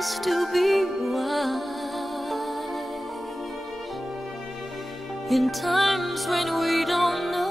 us to be wise in times when we don't know.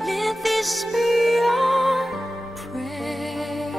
Let this be our prayer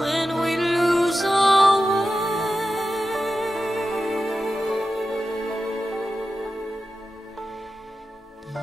when we lose our way.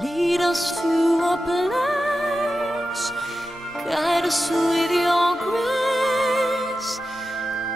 Lead us to a place us with your grace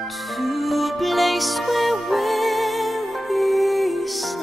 to a place where we'll be safe.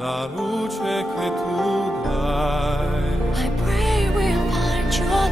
La luce che tu dai I pray we'll find your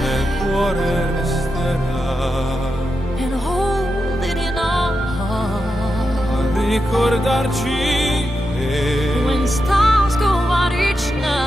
nel light cuore resterà and hold it in our heart. a ricordarci che When stars go out each night,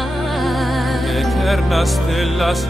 l'eterna stella sei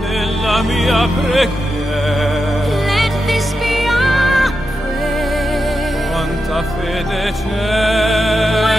nella mia preghiera let this be our prayer. quanta fede c'è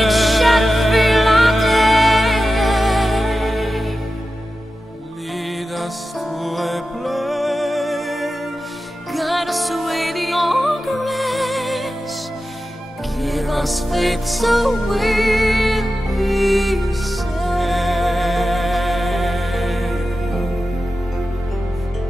us so we'll be saved.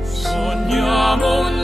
Sogniamo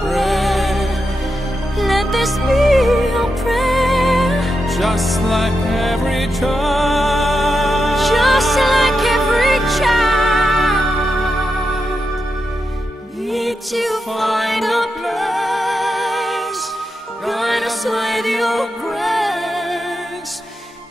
prayer. Let this be our prayer. Just like every child, Just like every child, need to find a place. Guide us with your grace.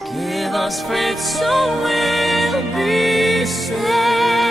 Give us faith so we'll be saved.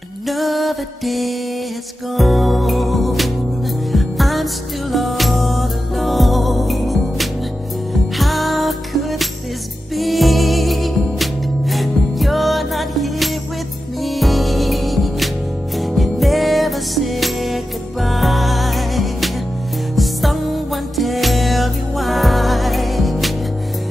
Another day has gone.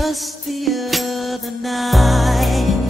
just the other night.